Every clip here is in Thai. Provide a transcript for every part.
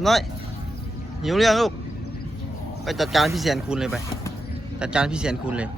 ำน้อยหิวเรื่องลูก ไปจัดการพี่แสนคุณเลยไป จัดการพี่แสนคุณเลย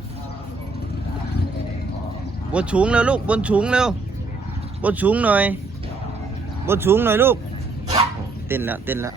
บนชุงเร็วลูก บนชุงเร็ว บนชุงหน่อย บนชุงหน่อยลูก เต้นแล้วเต้นแล้ว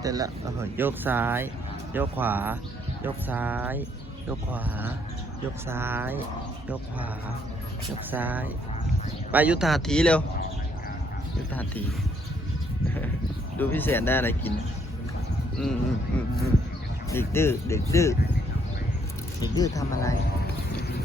เต้นแล้วโอ้โหโยกซ้าย โยกขวายกซ้ายยกขวายกซ้ายยกขวายกซ้าย ไปยุทธาถีเร็ว ยุทธาถี ดูพี่แสนได้อะไรกินอืมอืมอืมอืมเด็กดื้อเด็กดื้อเด็กดื้อทำอะไร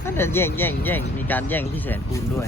ก็เดินแย่งแย่งแย่งมีการแย่งพี่แสนคูณด้วย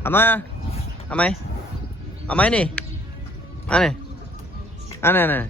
เอามาเอาไหมเอาไหมนี่อันนี้อันนั้นน่ะ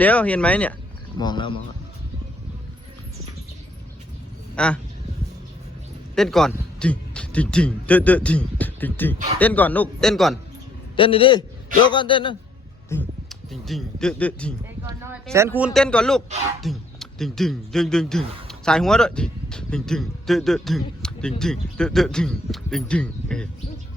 เร็วๆเห็นไหมเนี่ย มองแล้วมองแล้วอะเต้นก่อนจริง จริงจริงเต้นเต้นจริงจริงจริงเต้นก่อนลูกเต้นก่อนเต้นดิดิโยกก่อนเต้นนะจริงจริงจ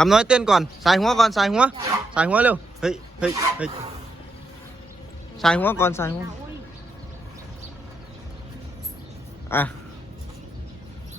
คำน้อยเต้นก่อน สายหัวก่อนสายหัว สายหัวเร็ว เฮ้ยเฮ้ยเฮ้ยสายหัวก่อนสายหัว อะ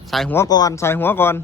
ใส่หัวก่อนใส่หัวก่อน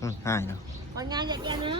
อืมหายแล้วคนงานอย่าแกนะ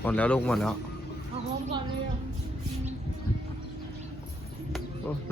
หมดแล้วลูกหมดแล้ว เอาหอมก่อนเลย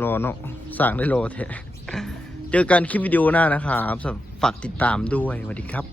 รอเนาะสั่งได้รอแท้เจอกันคลิปวิดีโอหน้านะครับฝากติดตามด้วยสวัสดีครับ